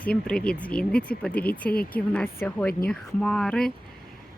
Всім привіт з Вінниці. Подивіться, які в нас сьогодні хмари.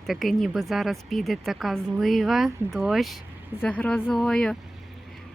Таке ніби зараз піде така злива, дощ за грозою.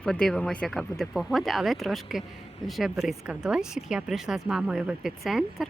Подивимося, яка буде погода, але трошки вже бризкав дощик. Я прийшла з мамою в епіцентр.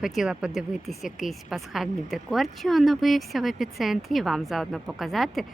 Хотіла подивитись якийсь пасхальний декор, чи оновився в епіцентрі, і вам заодно показати.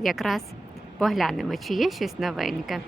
Якраз поглянемо, чи є щось новеньке.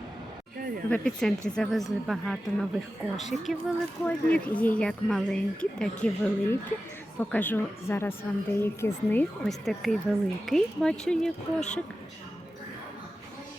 В епіцентрі завезли багато нових кошиків великодніх. Є як маленькі, так і великі. Покажу зараз вам деякі з них. Ось такий великий, бачу, є кошик.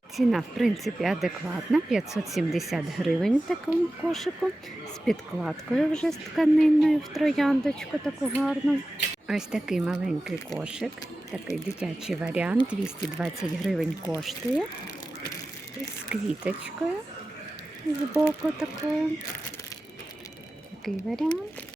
Ціна, в принципі, адекватна 570 гривень такому кошику з підкладкою вже з тканиною в трояндочку таку гарну. Ось такий маленький кошик, такий дитячий варіант, 220 гривень коштує з квіточкою збоку такою. Такий варіант.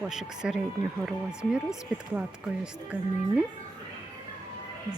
Кошик середнього розміру з підкладкою з тканини.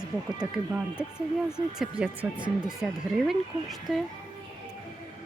Збоку такий бантик зав'язується, 570 гривень коштує.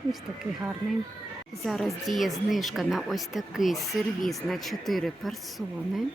Ось такий гарний. Зараз діє знижка на ось такий сервіз на 4 персони.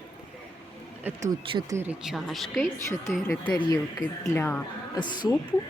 Тут 4 чашки, 4 тарілки для супу,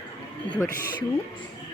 борщу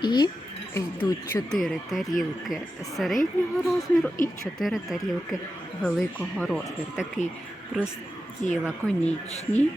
і йдуть 4 тарілки середнього розміру і 4 тарілки великого розміру. Такий прості лаконічні.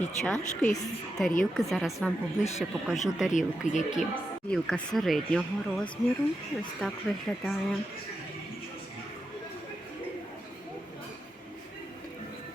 І чашки, і тарілки. Зараз вам поближче покажу тарілки, які. Тарілка середнього розміру. Ось так виглядає.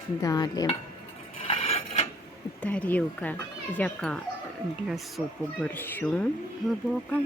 Далі тарілка, яка для супу борщу глибока.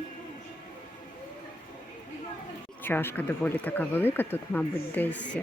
Чашка доволі така велика, тут, мабуть, десь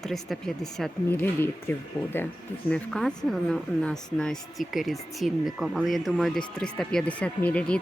350 мл буде. Тут не вказано у нас на стікері з цінником, але я думаю, десь 350 мл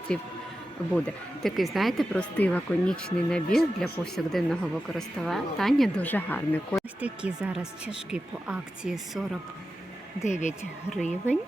буде. Такий, знаєте, простий лаконічний набір для повсякденного використання. Дуже гарний. Ось такі зараз чашки по акції 49 гривень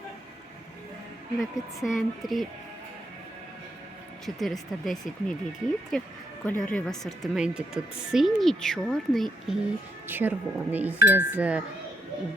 в епіцентрі. 410 мл. Кольори в асортименті тут синій, чорний і червоний. Є з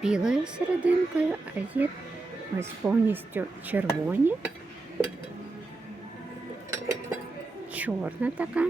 білою серединкою, а є ось повністю червоні, чорна така.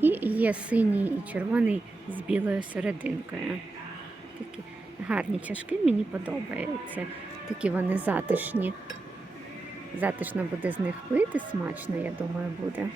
І є синій і червоний з білою серединкою. Такі гарні чашки, мені подобаються. Такі вони затишні. Затишно буде з них пити, смачно, я думаю, буде.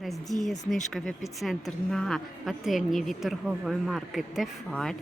Зараз діє знижка в епіцентр на пательні від торгової марки Тефаль.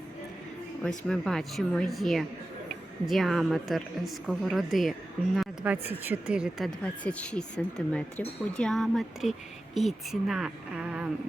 Ось ми бачимо, є діаметр сковороди на 24 та 26 см у діаметрі. І ціна е,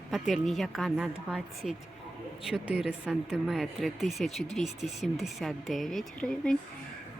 пательні, яка на 24 см 1279 гривень.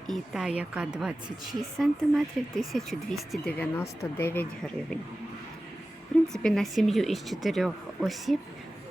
І та, яка 26 см 1299 гривень. В принципі, на сім'ю із чотирьох осіб,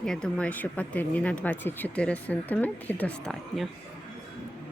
я думаю, що пательні на 24 см достатньо.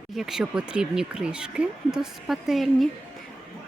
Якщо потрібні кришки до пательні,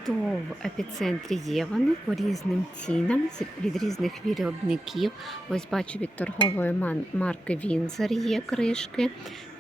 то в епіцентрі є вони по різним цінам від різних виробників. Ось бачу від торгової марки Вінзер є кришки.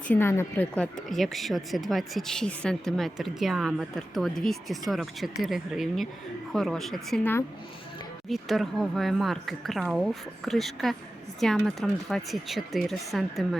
Ціна, наприклад, якщо це 26 см діаметр, то 244 гривні. Хороша ціна. Від торгової марки Крауф кришка з діаметром 24 см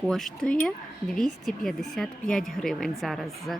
коштує 255 гривень зараз з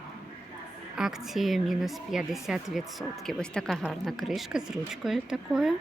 акцією мінус 50%. Ось така гарна кришка з ручкою такою.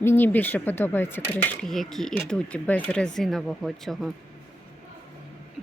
Мені більше подобаються кришки, які йдуть без резинового цього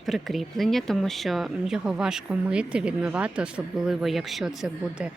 прикріплення, тому що його важко мити, відмивати, особливо якщо це буде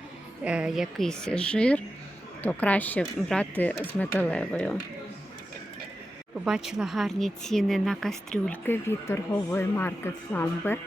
якийсь жир, то краще брати з металевою. Побачила гарні ціни на кастрюльки від торгової марки Flamberg.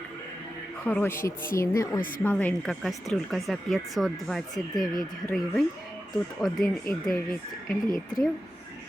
хороші ціни. Ось маленька кастрюлька за 529 гривень. Тут 1,9 літрів.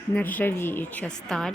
Нержавіюча сталь.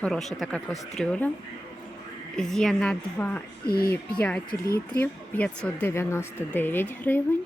Хороша така кастрюля. Є на 2,5 літрів 599 гривень.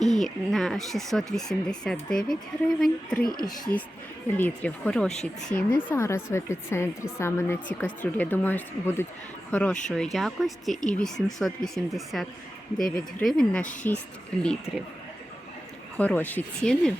І на 689 гривень 3,6 літрів. Хороші ціни зараз в епіцентрі саме на ці кастрюлі. Я думаю, будуть хорошої якості і 889 гривень на 6 літрів. Хороші ціни.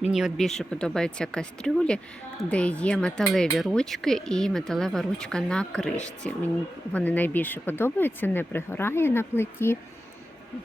Мені от більше подобаються кастрюлі, де є металеві ручки і металева ручка на кришці. Мені вони найбільше подобаються, не пригорає на плиті,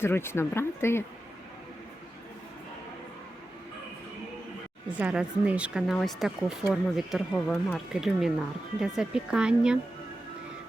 зручно брати. Зараз знижка на ось таку форму від торгової марки Luminar для запікання.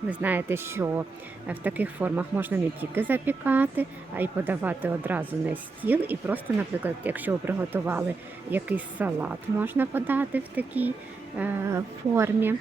Ви знаєте, що в таких формах можна не тільки запікати, а й подавати одразу на стіл. І просто, наприклад, якщо ви приготували якийсь салат, можна подати в такій е, формі.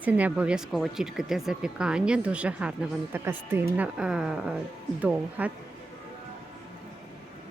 Це не обов'язково тільки для запікання. Дуже гарна вона така стильна, е, довга,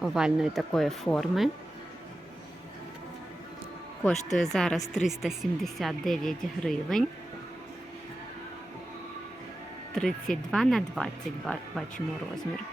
овальної такої форми. Коштує зараз 379 гривень. 32 на 20 бачимо розмір.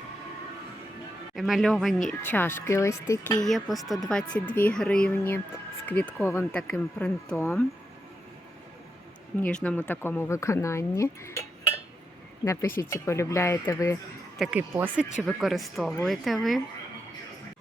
Емальовані чашки ось такі є по 122 гривні з квітковим таким принтом в ніжному такому виконанні. Напишіть, чи полюбляєте ви такий посуд, чи використовуєте ви.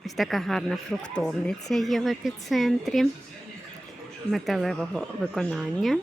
Ось така гарна фруктовниця є в епіцентрі металевого виконання.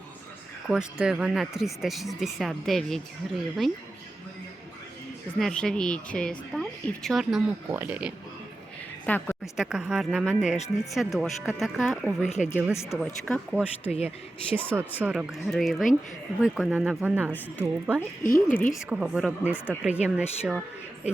Коштує вона 369 гривень з нержавіючої сталь і в чорному кольорі. Так, ось така гарна манежниця, дошка така у вигляді листочка, коштує 640 гривень. Виконана вона з дуба і львівського виробництва. Приємно, що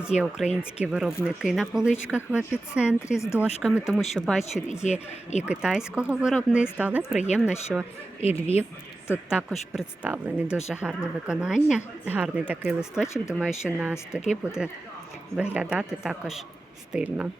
є українські виробники на поличках в епіцентрі з дошками, тому що бачу, є і китайського виробництва, але приємно, що і Львів тут також представлений. Дуже гарне виконання, гарний такий листочок. Думаю, що на столі буде виглядати також стильно.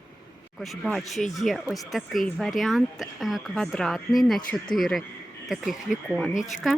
Також бачу, є ось такий варіант е, квадратний на 4 таких віконечка.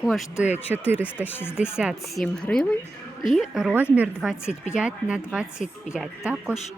Коштує 467 гривень і розмір 25 на 25. Також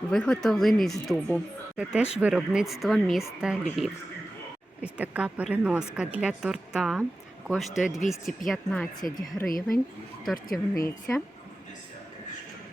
виготовлений з дубу. Це теж виробництво міста Львів. Ось така переноска для торта коштує 215 гривень. Тортівниця.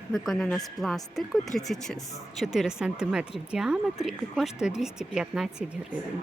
Виконана з пластику 34 см в діаметрі і коштує 215 гривень.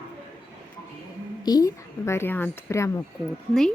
І варіант прямокутний.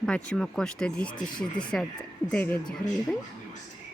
Бачимо, коштує 269 гривень.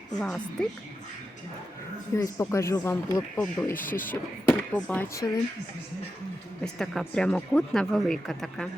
Пластик. І ось покажу вам поближче, щоб ви побачили. Ось така прямокутна, велика така.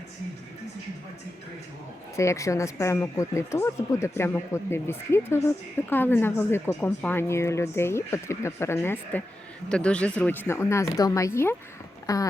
Це якщо у нас прямокутний торт, буде прямокутний бісквіт, ви випікали на велику компанію людей, і потрібно перенести, то дуже зручно. У нас вдома є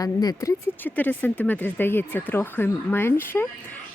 не 34 см, здається, трохи менше,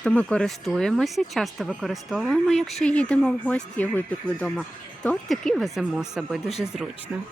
то ми користуємося, часто використовуємо, якщо їдемо в гості, випікли вдома тортик і веземо з собою, дуже зручно.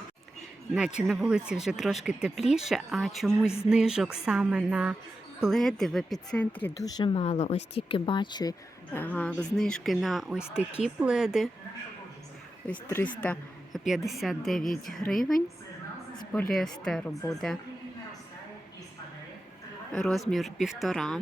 Наче на вулиці вже трошки тепліше, а чомусь знижок саме на пледи в епіцентрі дуже мало. Ось тільки бачу а, знижки на ось такі пледи. Ось 359 гривень з поліестеру буде. Розмір півтора.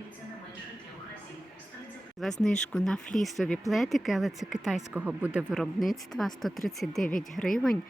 За знижку на флісові пледики, але це китайського буде виробництва 139 гривень.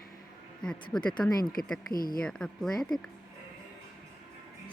Е, Це буде тоненький такий е, пледик.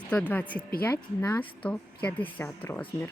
125 на 150 розмір.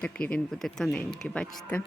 Такий він буде тоненький, бачите?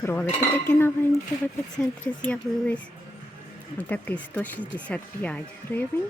Кролики такі новенькі в епіцентрі з'явились. Отакий 165 гривень.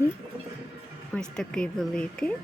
І ось такий великий.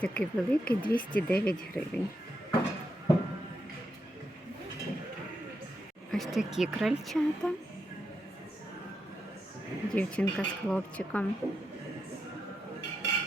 Такий великий 209 гривень. Ось такі крольчата дівчинка з хлопчиком.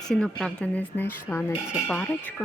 Ціну, правда, не знайшла на цю парочку.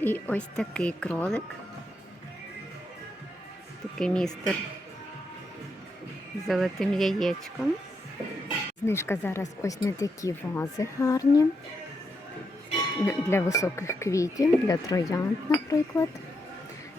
І ось такий кролик. Такий містер з золотим яєчком. Знижка зараз ось на такі вази гарні. Для високих квітів, для троянд, наприклад.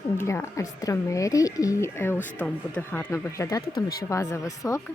Для альстромерії і еустом буде гарно виглядати, тому що ваза висока,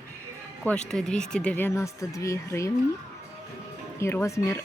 коштує 292 гривні і розмір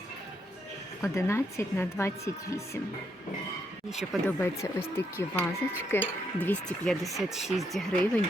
11 на 28. Мені ще подобаються ось такі вазочки 256 гривень.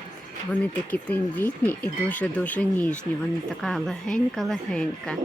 Вони такі тендітні і дуже-дуже ніжні. Вони така легенька-легенька.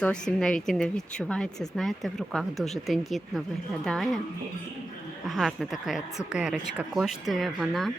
Зовсім навіть і не відчувається, знаєте, в руках дуже тендітно виглядає. Гарна така цукерочка. Коштує вона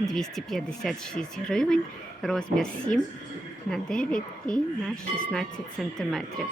256 гривень, розмір 7 на 9 і на 16 сантиметрів.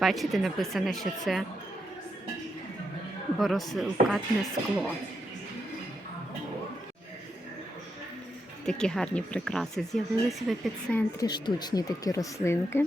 Бачите, написано, що це боросилкатне скло. Такі гарні прикраси з'явилися в епіцентрі, штучні такі рослинки.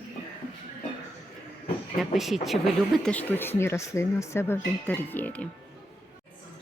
Напишіть, чи ви любите штучні рослини у себе в інтер'єрі.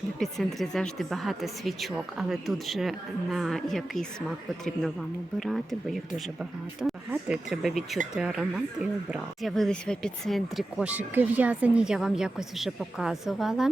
В епіцентрі завжди багато свічок, але тут же на який смак потрібно вам обирати, бо їх дуже багато. Багато і треба відчути аромат і обрати. З'явились в епіцентрі кошики в'язані, я вам якось вже показувала.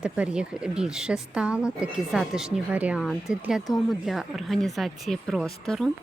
Тепер їх більше стало. Такі затишні варіанти для дому, для організації простору.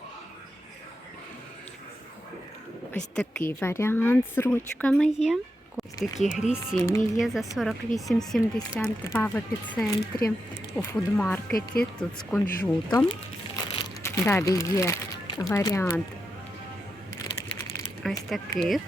Ось такий варіант з ручками є. Ось такі грісіні є за 48,72 в епіцентрі у фудмаркеті. Тут з кунжутом. Далі є варіант ось таких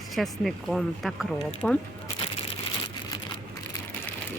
з часником та кропом.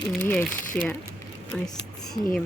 Є ще ось ці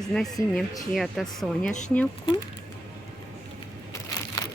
з насінням чия та соняшнику.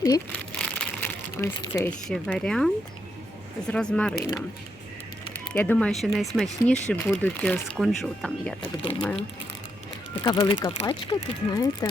І ось цей ще варіант з розмарином. Я думаю, що найсмачніші будуть з кунжутом, я так думаю. Така велика пачка, тут знаєте,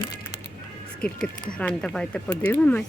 скільки тут грам, давайте подивимось.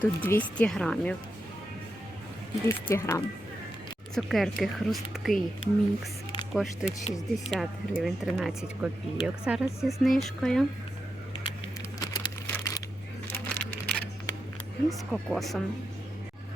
Тут 200 грамів. 200 грам. Цукерки хрусткий мікс коштують 60 гривень 13 копійок зараз зі знижкою. І з кокосом.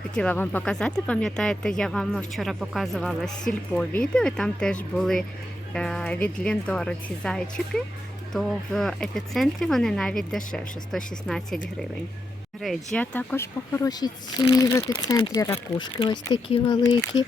Хотіла вам показати, пам'ятаєте, я вам вчора показувала сільпо відео, і там теж були е, від Ліндору ці зайчики, то в епіцентрі вони навіть дешевше 116 гривень. Реджія також по хорошій ціні в епіцентрі ракушки ось такі великі.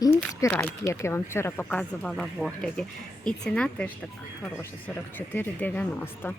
І спіральки, як я вам вчора показувала в огляді. І ціна теж так хороша, 44,90.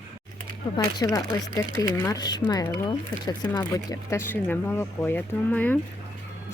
Побачила ось такий маршмело, хоча це, мабуть, пташине молоко, я думаю.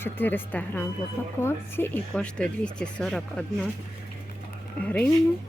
400 грам в упаковці і коштує 241 гривню